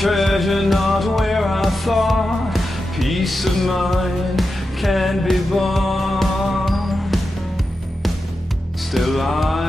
treasure not where I thought peace of mind can be born. Still, I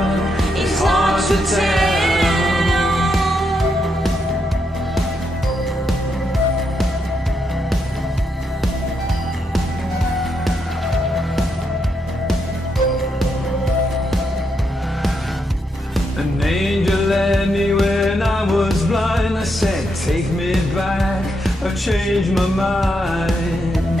led me when I was blind. I said, Take me back. I've changed my mind.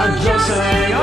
adjusting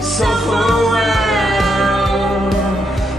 self-aware.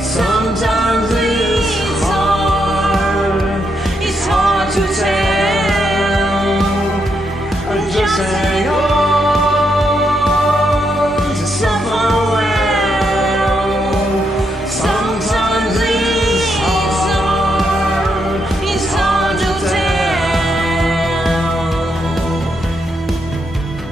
Sometimes it's hard, it's hard to take.